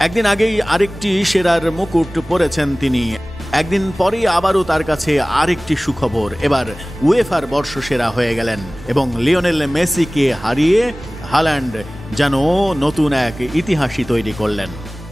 একদিন আগেই আরেকটি সেরার মুকুট পরেছেন তিনি। একদিন পরেই আবারও তার কাছে আরেকটি সুখবর। এবার উয়েফার বর্ষসেরা হয়ে গেলেন এবং লিওনেল মেসিকে হারিয়ে হাল্যান্ড যেন নতুন এক ইতিহাসই তৈরি করলেন।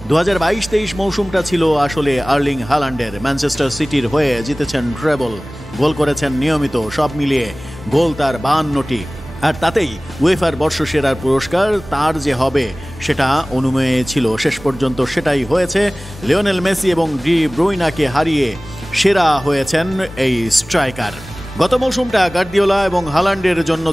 দু হাজার বাইশ তেইশ মৌসুমটা ছিল আসলে আর্লিং হালান্ডের ম্যানচেস্টার সিটির হয়ে জিতেছেন ট্রেবল। গোল করেছেন নিয়মিত। সব মিলিয়ে গোল তার বাহান্নটি। আর তাতেই উয়েফার বর্ষসেরার পুরস্কার তার যে হবে সেটা অনুমেয় ছিল। শেষ পর্যন্ত সেটাই হয়েছে। লিওনেল মেসি এবং ডি ব্রুইনাকে হারিয়ে সেরা হয়েছেন এই স্ট্রাইকার। গত মৌসুমটা গার্দিওলা এবং হালান্ডের জন্য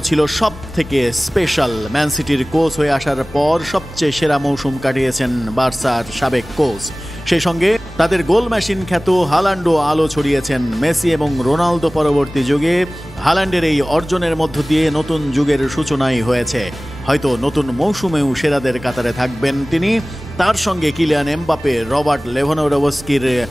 ছিল সব থেকে স্পেশাল। ম্যান সিটির কোচ হয়ে আসার পর সবচেয়ে সেরা মৌসুম কাটিয়েছেন বার্সার সাবেক কোচ। সেই সঙ্গে তাদের গোল মেশিন খ্যাত হালান্ডও আলো ছড়িয়েছেন মেসি এবং রোনালদো পরবর্তী যুগে। হালান্ডের এই অর্জনের মধ্য দিয়ে নতুন যুগের সূচনাই হয়েছে। হয়তো নতুন মৌসুমেও সেরাদের কাতারে থাকবেন তিনি। তার সঙ্গে কিলিয়ান এমবাপে রবার্ট লেভানোরোভস্কির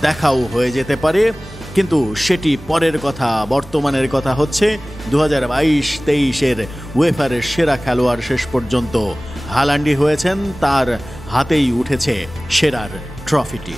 দেখাও হয়ে যেতে পারে। কিন্তু সেটি পরের কথা, বর্তমানের কথা হচ্ছে দু হাজার বাইশ তেইশের ওয়েফারের সেরা খেলোয়াড় শেষ পর্যন্ত। হালান্ডি হয়েছেন, তার হাতেই উঠেছে সেরার ট্রফিটি।